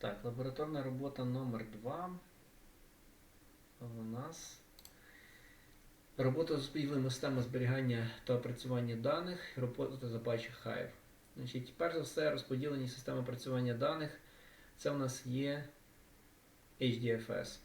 Так, лабораторна робота номер 2 у нас робота з розподіленими системами зберігання та опрацювання даних, робота з Apache Hive. Значить, перш за все, розподілені системи опрацювання даних. Це у нас є HDFS,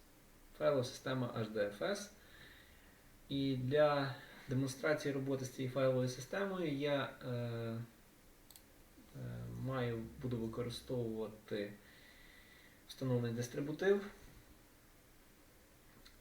файлова система HDFS. І для демонстрації роботи з цією файловою системою я е, е, маю, буду використовувати встановлений дистрибутив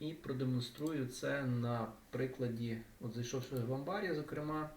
і продемонструю це на прикладі, от зайшовши в Амбарі, зокрема,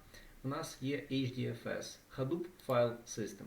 у нас є HDFS Hadoop File System.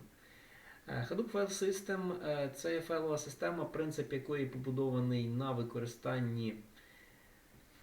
Е, Hadoop File System е, це є файлова система, принцип якої побудований на використанні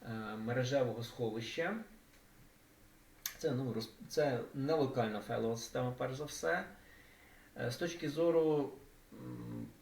е, мережевого сховища. Це, ну, це не локальна файлова система, перш за все. З точки зору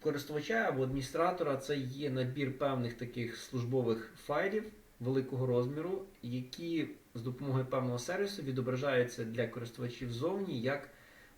користувача або адміністратора, це є набір певних таких службових файлів великого розміру, які з допомогою певного сервісу відображаються для користувачів ззовні як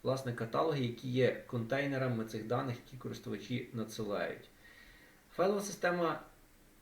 власне каталоги, які є контейнерами цих даних, які користувачі надсилають. Файлова система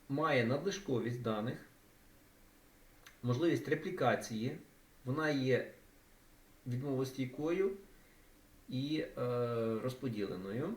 має надлишковість даних, можливість реплікації, вона є відмовостійкою і е, розподіленою,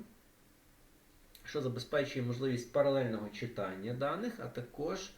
що забезпечує можливість паралельного читання даних, а також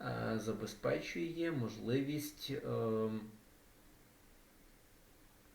е, забезпечує можливість е,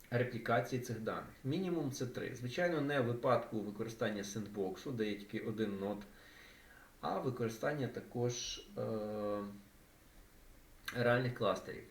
реплікації цих даних. Мінімум це три. Звичайно, не в випадку використання сендбоксу, де є тільки один нод, а використання також е, реальних кластерів.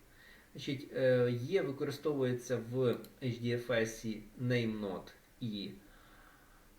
Значить, е, є, використовується в HDFS NameNode і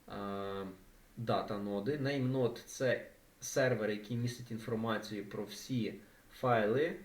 е, DataNode. NameNode це сервер, який містить інформацію про всі файли,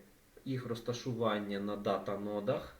їх розташування на датанодах.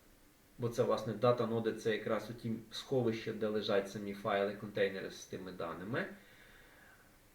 Бо це, власне, датаноди це якраз ті сховища, де лежать самі файли, контейнери з тими даними.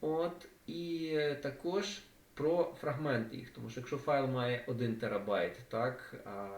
От, і також про фрагменти їх. Тому що якщо файл має 1 терабайт, так, а,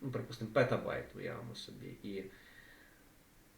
ну, припустимо, петабайт уявимо собі, і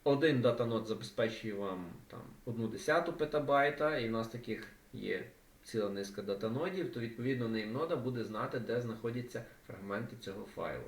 один датанод забезпечує вам там, одну десяту петабайта, і в нас таких є ціла низка датанодів, то відповідно неймнода буде знати, де знаходяться фрагменти цього файлу.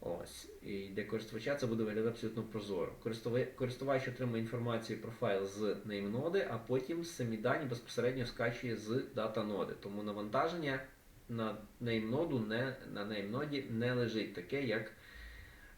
Ось. І для користувача це буде виглядати абсолютно прозоро. Користува- Користувач отримує інформацію про файл з неймноди, а потім самі дані безпосередньо скачує з датаноди. Тому навантаження на неймноду не, на неймноді не лежить таке, як.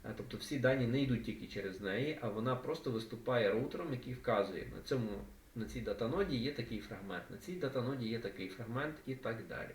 Е, Тобто всі дані не йдуть тільки через неї, а вона просто виступає роутером, який вказує, на цьому на цій датаноді є такий фрагмент, на цій датаноді є такий фрагмент і так далі.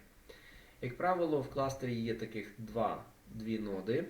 Як правило, в кластері є таких два, дві ноди.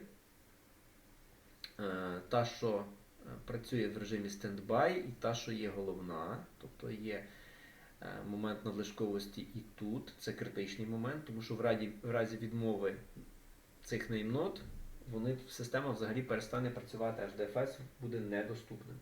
Е, Та, що е, працює в режимі стендбай, і та, що є головна, тобто є момент надлишковості і тут. Це критичний момент, тому що в разі відмови цих неймнод, вони, система взагалі перестане працювати, HDFS буде недоступним.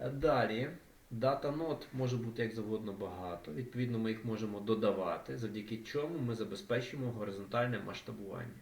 Е, Далі, дата нод може бути як завгодно багато. Відповідно, ми їх можемо додавати, завдяки чому ми забезпечимо горизонтальне масштабування.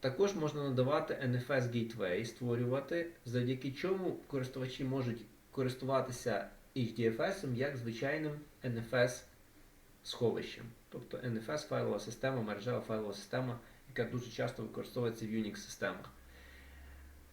Також можна надавати NFS Gateway, створювати, завдяки чому користувачі можуть користуватися HDFS як звичайним NFS сховищем. Тобто NFS файлова система, мережева файлова система, яка дуже часто використовується в Unix системах.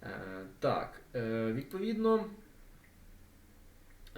Е, так, е, відповідно,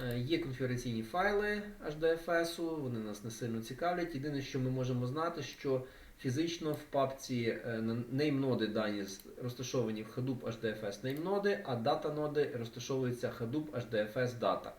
е, є конфігураційні файли HDFS, вони нас не сильно цікавлять. Єдине, що ми можемо знати, що Фізично в папці name-ноди дані розташовані в Hadoop HDFS name-ноди, а дата-ноди розташовуються Hadoop HDFS Data.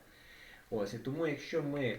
Ось, і тому, якщо ми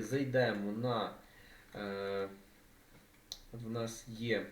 зайдемо на. Е, в нас є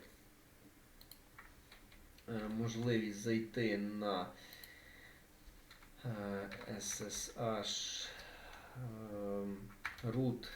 можливість зайти на е, SSH е, root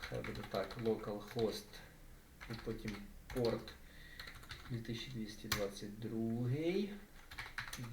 Хай буде так, localhost і потім порт 2222.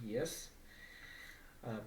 Yes.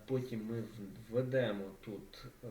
Потім ми введемо тут е,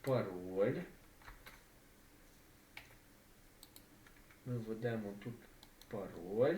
пароль. Ми введемо тут пароль.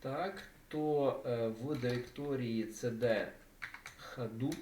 так, то е, в директорії cd Hadoop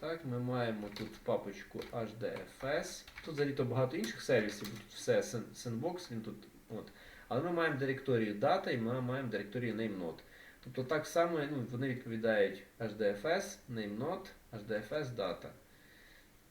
так, ми маємо тут папочку HDFS. Тут взагалі то багато інших сервісів, тут все Sandbox, він тут. От. Але ми маємо директорію data і ми маємо директорію nameNode. Тобто так само ну, вони відповідають HDFS, nameNode, HDFS data.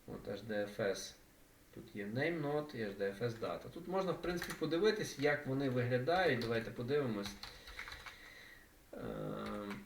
От HDFS. Тут є nameNode і HDFS data. Тут можна, в принципі, подивитись, як вони виглядають. Давайте подивимось. Ем,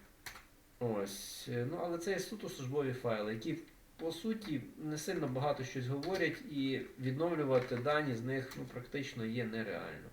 Ось. Ну, але це є суто службові файли, які по суті не сильно багато щось говорять, і відновлювати дані з них ну, практично є нереально.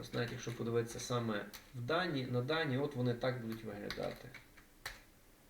Ось, навіть якщо подивитися саме в дані, на дані, от вони так будуть виглядати.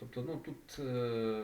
Тобто, ну тут, е,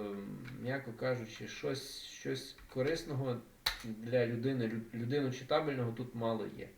м'яко кажучи, щось, щось корисного для людини, людину читабельного тут мало є.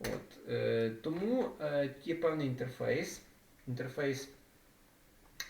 От, е, тому е, є певний інтерфейс. Інтерфейс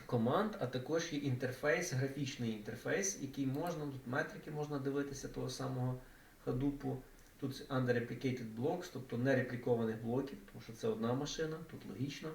команд, а також є інтерфейс, графічний інтерфейс, який можна, тут метрики можна дивитися того самого Hadoop. Тут unreplicated blocks, тобто не реплікованих блоків, тому що це одна машина, тут логічно.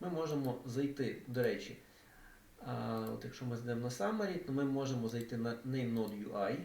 Ми можемо зайти, до речі, а, от якщо ми зайдемо на Summary, то ми можемо зайти на NameNode.ui.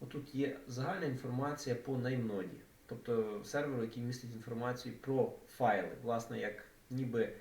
Отут є загальна інформація по NameNode, тобто серверу, який містить інформацію про файли, власне, як ніби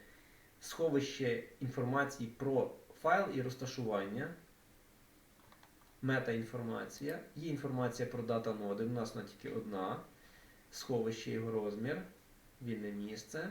сховище інформації про файл і розташування. Метаінформація. Є інформація про дата ноди. У нас вона тільки одна. Сховище його розмір, вільне місце.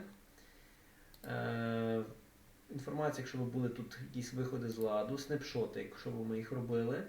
Інформація, якщо ви були тут якісь виходи з ладу, снапшоти, якщо б ми їх робили.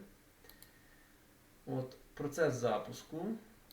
От, процес запуску.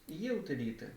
І є утиліти.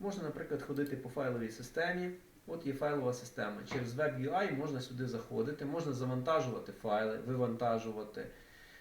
Можна, наприклад, ходити по файловій системі. От є файлова система. Через WebUI можна сюди заходити, можна завантажувати файли, вивантажувати,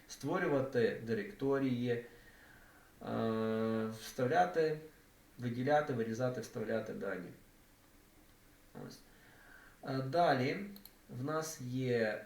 створювати директорії, е, вставляти, виділяти, вирізати, вставляти дані. Ось. Е, Далі в нас є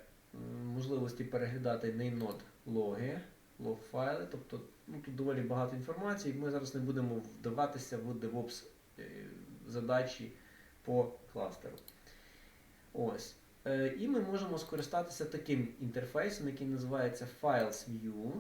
можливості переглядати NameNode логи, лог файли. Тобто ну, тут доволі багато інформації. Ми зараз не будемо вдаватися в DevOps е, задачі по кластеру. Ось. Е, І ми можемо скористатися таким інтерфейсом, який називається Files View.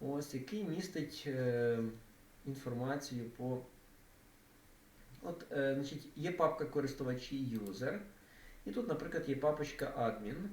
Ось, який містить е, інформацію по. От, е, значить, є папка користувачі User. І тут, наприклад, є папочка Admin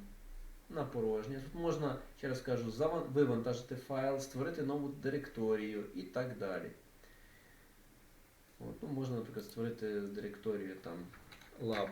на порожнє. Тут можна, ще раз кажу, вивантажити файл, створити нову директорію і так далі. От, ну, можна, наприклад, створити директорію там lab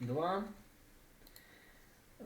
2. Е,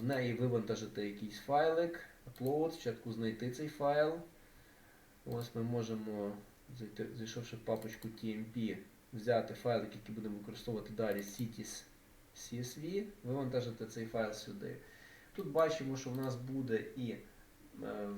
В неї вивантажити якийсь файлик, upload, спочатку знайти цей файл. Ось ми можемо, зайшовши в папочку TMP, взяти файлик, який будемо використовувати далі, cities CSV, вивантажити цей файл сюди. Тут бачимо, що в нас буде і е,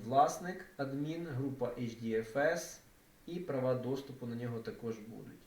власник, адмін, група HDFS, і права доступу на нього також будуть.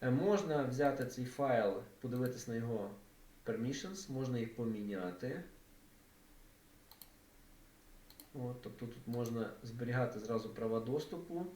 Е, Можна взяти цей файл, подивитись на його permissions, можна їх поміняти. От, тобто тут можна зберігати зразу права доступу.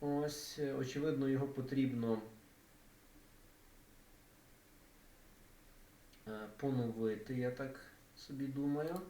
Ось, е, очевидно, його потрібно е, поновити, я так собі думаю,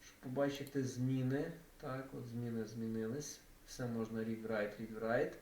щоб побачити зміни. Так, от зміни змінились. Все можна read-write, read-write.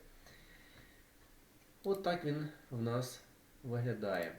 От так він в нас виглядає.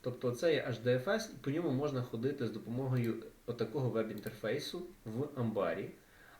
Тобто це є HDFS, і по ньому можна ходити з допомогою отакого веб-інтерфейсу в Амбарі.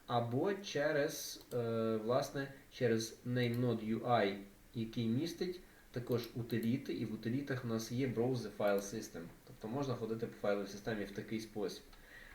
Або через, е, власне, через NameNode UI, який містить також утиліти, і в утилітах у нас є Browse File System. Тобто можна ходити по файловій системі в такий спосіб.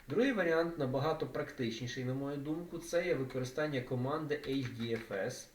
Другий варіант набагато практичніший, на мою думку, це є використання команди HDFS,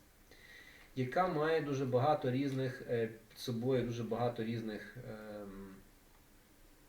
яка має дуже багато різних е, під собою дуже багато різних ем,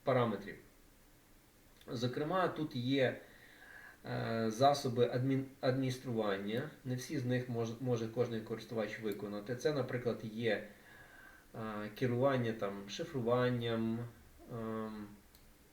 параметрів. Зокрема, тут є Е, засоби адмін... адміністрування. Не всі з них мож... може кожен користувач виконати. Це, наприклад, є е, керування там, шифруванням, ем,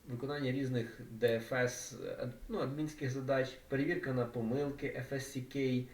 виконання різних DFS, ну, адмінських задач, перевірка на помилки, FSCK.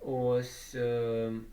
Ось. Ем,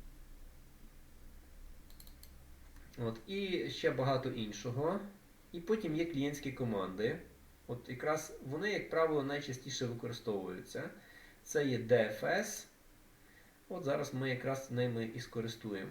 от, І ще багато іншого. І потім є клієнтські команди. От якраз вони, як правило, найчастіше використовуються. Це є DFS. От зараз ми якраз ними і скористуємо.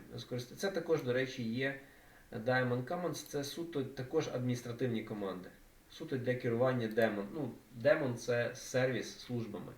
Це також, до речі, є Diamond Commands. Це суто також адміністративні команди. Суто для керування демон. Ну, демон це сервіс службами.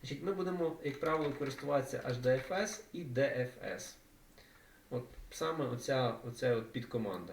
Значить, ми будемо, як правило, користуватися HDFS і DFS. От саме оця, оця от підкоманда.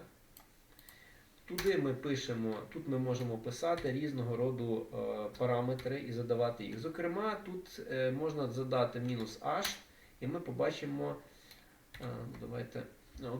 Туди ми пишемо, тут ми можемо писати різного роду е, параметри і задавати їх. Зокрема, тут е, можна задати мінус H, і ми побачимо. е, давайте,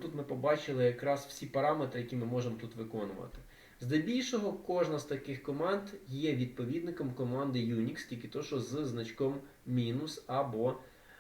тут ми побачили якраз всі параметри, які ми можемо тут виконувати. Здебільшого, кожна з таких команд є відповідником команди Unix, тільки то, що з значком мінус або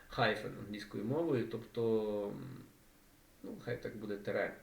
хайфен англійською мовою, тобто, ну, хай так буде тире.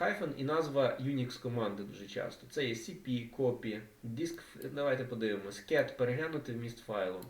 Hyphen і назва Unix команди дуже часто. Це є CP, copy, disk. Давайте подивимось. Cat переглянути вміст файлу.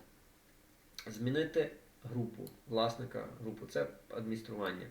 Змінити групу, власника групу. Це адміністрування.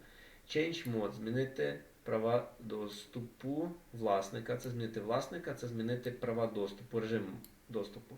Change mode, змінити права доступу власника. Це змінити власника, це змінити права доступу, режим доступу.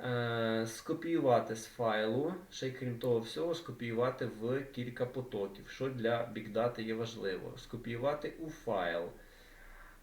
Е, скопіювати з файлу, ще й крім того всього, скопіювати в кілька потоків, що для бікдати є важливо. Скопіювати у файл,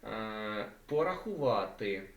е, порахувати.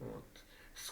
От.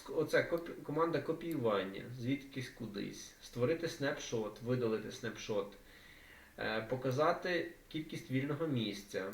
Оце команда копіювання, звідкись кудись. Створити снапшот, видалити снапшот, е, показати кількість вільного місця,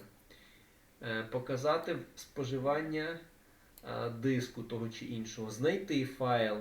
показати споживання диску того чи іншого, знайти файл.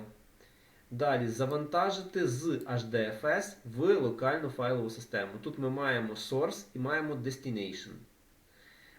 Далі завантажити з HDFS в локальну файлову систему. Тут ми маємо source і маємо destination.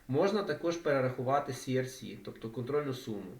Можна також перерахувати CRC, тобто контрольну суму.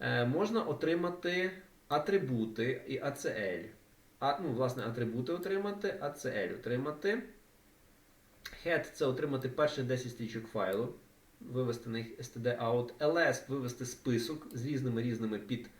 Е, можна отримати атрибути і ACL. А, ну, власне, атрибути отримати, ACL отримати. Head це отримати перші 10 стрічок файлу, вивести на їх std-out. ls вивести список з різними різними під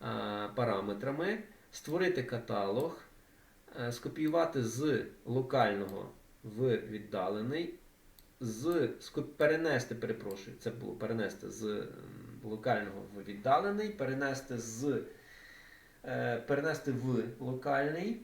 а, параметрами, створити каталог, е, скопіювати з локального в віддалений, з, перенести, перепрошую, це було перенести з локального в віддалений, перенести з е, перенести в локальний,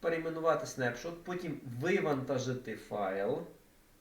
перейменувати снапшот, потім вивантажити файл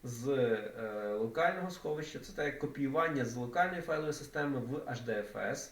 з е, локального сховища. Це так як копіювання з локальної файлової системи в HDFS.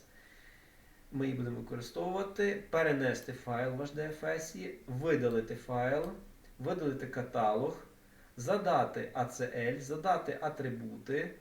Ми її будемо використовувати, перенести файл в HDFS, видалити файл, видалити каталог, задати ACL, задати атрибути,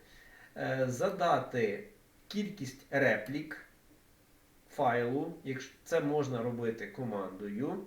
е, задати кількість реплік файлу, якщо це можна робити командою.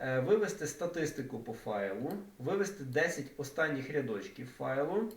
Е, Вивести статистику по файлу, вивести 10 останніх рядочків файлу.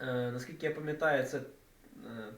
Е, Наскільки я пам'ятаю, це е,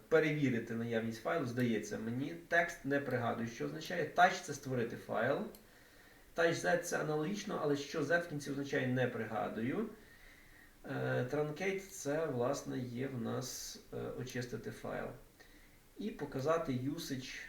перевірити наявність файлу, здається мені. Текст не пригадую, що означає. Touch це створити файл. Touch Z це аналогічно, але що Z в кінці означає не пригадую. Truncate це, власне, є в нас очистити файл. І показати usage,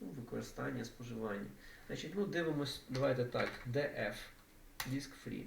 ну, використання, споживання. Значить, ну дивимось, давайте так, DF, Disk Free.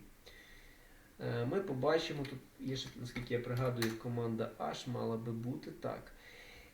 Е, Ми побачимо, тут є ще, наскільки я пригадую, команда H мала би бути так.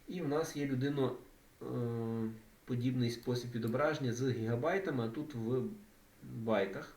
І в нас є людино е, подібний спосіб відображення з гігабайтами, а тут в байтах.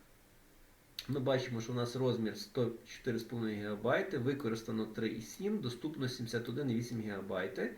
Ми бачимо, що у нас розмір 104,5 ГБ, використано 3,7, доступно 71,8 ГБ.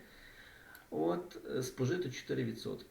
От, е, спожито 4%.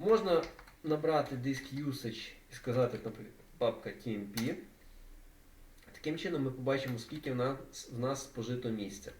Можна набрати диск usage і сказати, наприклад, папка TMP. Таким чином ми побачимо, скільки в нас, в нас спожито місця.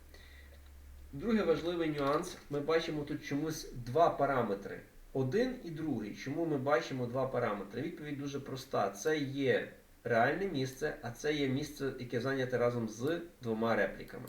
Другий важливий нюанс. Ми бачимо тут чомусь два параметри. Один і другий. Чому ми бачимо два параметри? Відповідь дуже проста. Це є реальне місце, а це є місце, яке зайняте разом з двома репліками.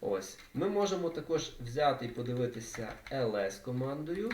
Ось. Ми можемо також взяти і подивитися ls командою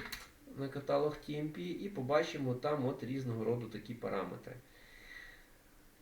на каталог TMP і побачимо там от різного роду такі параметри.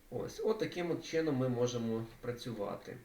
Ось, от таким от чином ми можемо працювати.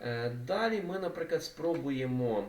Е, Далі ми, наприклад, спробуємо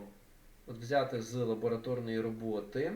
от взяти з лабораторної роботи.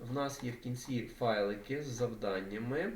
В нас є в кінці файлики з завданнями.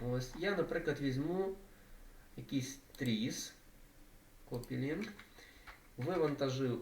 Ось, я, наприклад, візьму якийсь тріс, копілінг, вивантажу,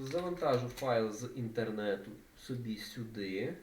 завантажу файл з інтернету собі сюди.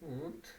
От.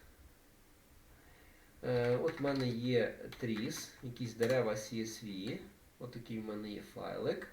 Е, от в мене є тріс, якісь дерева CSV. От такий в мене є файлик.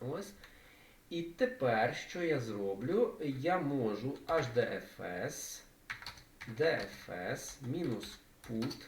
Ось. І тепер, що я зроблю? Я можу HDFS, DFS, мінус put,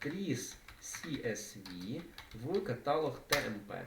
trees CSV в каталог TMP.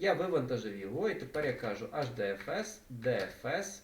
Я вивантажив його, і тепер я кажу HDFS, dfs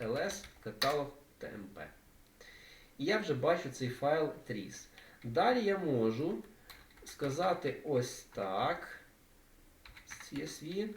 ls каталог TMP. І я вже бачу цей файл trees. Далі я можу сказати ось так. з CSV.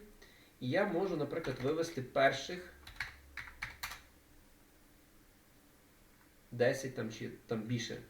І я можу, наприклад, вивести перших 10 там, чи там більше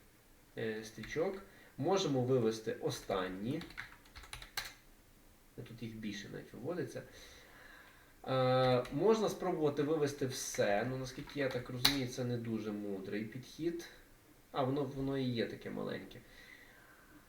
е, стрічок. Можемо вивести останні. Тут їх більше навіть виводиться. Е, можна спробувати вивести все. Ну, наскільки я так розумію, це не дуже мудрий підхід. А, воно, воно і є таке маленьке.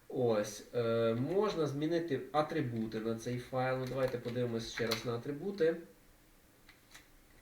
Ось, е, можна змінити атрибути на цей файл. Ну, давайте подивимося ще раз на атрибути.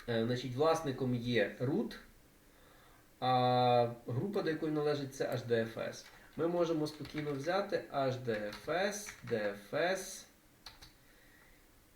Е, значить, Власником є root, а група, до якої належить, це HDFS. Ми можемо спокійно взяти HDFS, DFS.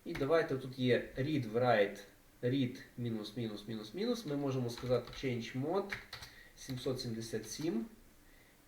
І давайте тут є read, write, read, мінус, мінус, мінус, мінус. Ми можемо сказати change mode 777.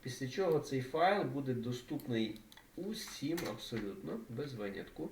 Після чого цей файл буде доступний усім абсолютно, без винятку,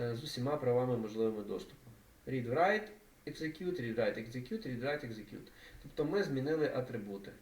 е, з усіма правами можливими доступу. Read, write, execute, read, write, execute, read, write, execute. Тобто ми змінили атрибути.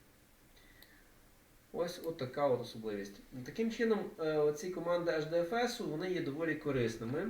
Ось от така от особливість. Таким чином, е, оці команди HDFS вони є доволі корисними.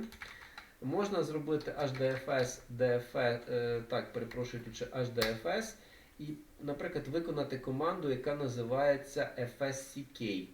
Можна зробити HDFS, DFS, е, так, перепрошую, HDFS і, наприклад, виконати команду, яка називається FSCK.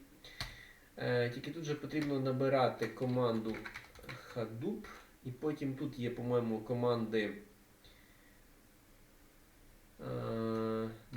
Е, тільки тут же потрібно набирати команду Hadoop, і потім тут є, по-моєму, команди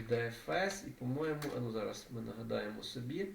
DFS, і, по-моєму, ну зараз ми нагадаємо собі.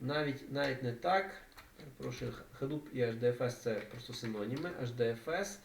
Навіть навіть не так. Перепрошую, Hadoop і HDFS це просто синоніми. HDFS.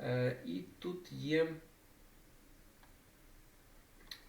Е, і тут є.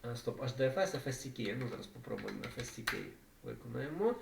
Е, Стоп, HDFS, FSCK. Ну, зараз попробуємо FSCK виконаємо.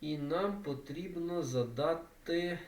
І нам потрібно задати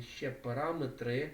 ще параметри е,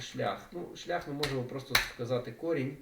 шлях. Ну, шлях ми можемо просто сказати корінь.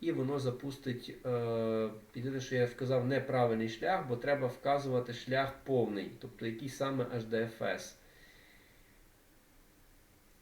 І воно запустить. Е, єдине, що я вказав неправильний шлях, бо треба вказувати шлях повний, тобто який саме HDFS.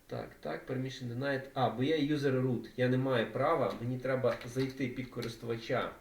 Так, так, permission denied. А, бо я user root. Я не маю права. Мені треба зайти під користувача,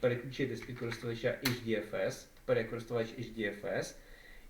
переключитись під користувача HDFS. Тепер я користувач HDFS.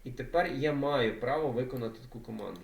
І тепер я маю право виконати таку команду.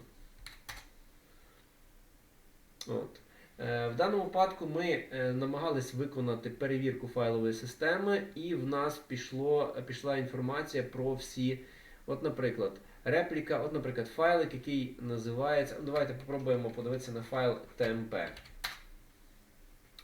От. Е, В даному випадку ми е, намагались виконати перевірку файлової системи, і в нас пішло, пішла інформація про всі. От, наприклад, репліка, от, наприклад, файлик, який називається. ну, Давайте попробуємо подивитися на файл TMP.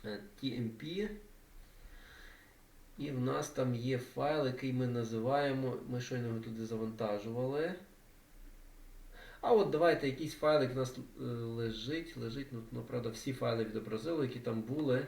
Е, TMP. І в нас там є файл, який ми називаємо. Ми щойно його туди завантажували. А от давайте якийсь файлик у нас е, лежить, лежить, ну, ну всі файли відобразили, які там були.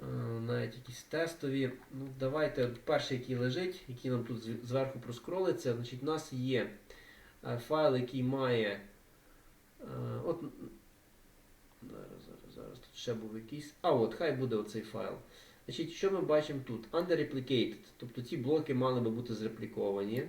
Е, Навіть якісь тестові. Ну, Давайте перший, який лежить, який нам тут зверху проскролиться. Значить, у нас є е, файл, який має. От, зараз, зараз, зараз тут ще був якийсь. А от, хай буде оцей файл. Значить, що ми бачимо тут? Underreplicated. Тобто ці блоки мали би бути зрепліковані.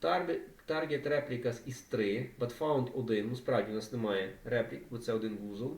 Target, replicas із 3, but found 1. Ну, справді у нас немає реплік, бо це один вузол.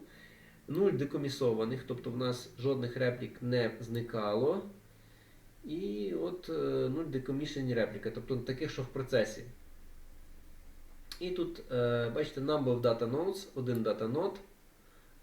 0 декомісованих, тобто в нас жодних реплік не зникало. І от е, 0 decommissioned репліка, тобто таких, що в процесі. І тут, е, бачите, number of data nodes, один data node,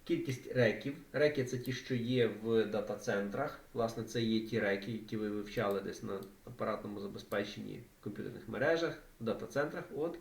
кількість реків. Реки це ті, що є в дата-центрах. Власне, це є ті реки, які ви вивчали десь на апаратному забезпеченні в комп'ютерних мережах, в дата-центрах. От.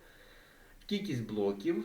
Кількість блоків.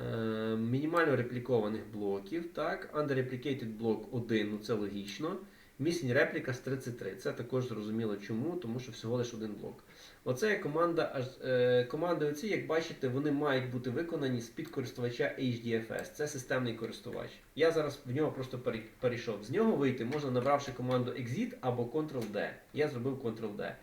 е, мінімально реплікованих блоків. Так, Underreplicated блок 1, ну це логічно. Missing replica з 33. Це також зрозуміло чому, тому що всього лише один блок. Оце є команда, е, команди оці, як бачите, вони мають бути виконані з під користувача HDFS. Це системний користувач. Я зараз в нього просто перейшов. З нього вийти можна набравши команду exit або Ctrl-D. Я зробив Ctrl-D.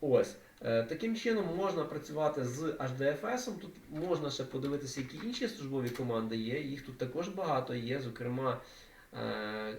Ось. Е, Таким чином можна працювати з HDFS. Тут можна ще подивитися, які інші службові команди є. Їх тут також багато є. Зокрема,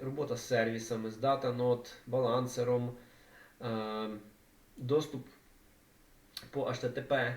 робота з сервісами, з DataNode, балансером, е, доступ по HTTP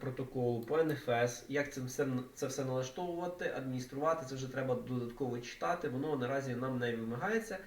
протоколу, по NFS. Як це все, це все налаштовувати, адмініструвати, це вже треба додатково читати. Воно наразі нам не вимагається.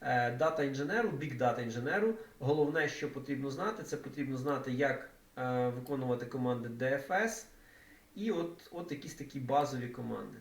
Е, Дата інженеру, big дата інженеру. Головне, що потрібно знати, це потрібно знати, як е, виконувати команди DFS і от, от якісь такі базові команди.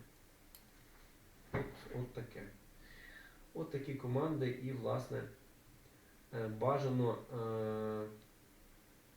От, от таке. От такі команди, і, власне, е, бажано е,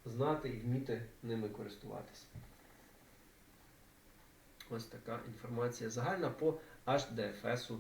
знати і вміти ними користуватися. Ось така інформація загальна по HDFS,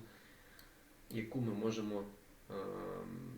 яку ми можемо, е,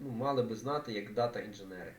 ну, мали би знати як дата інженери.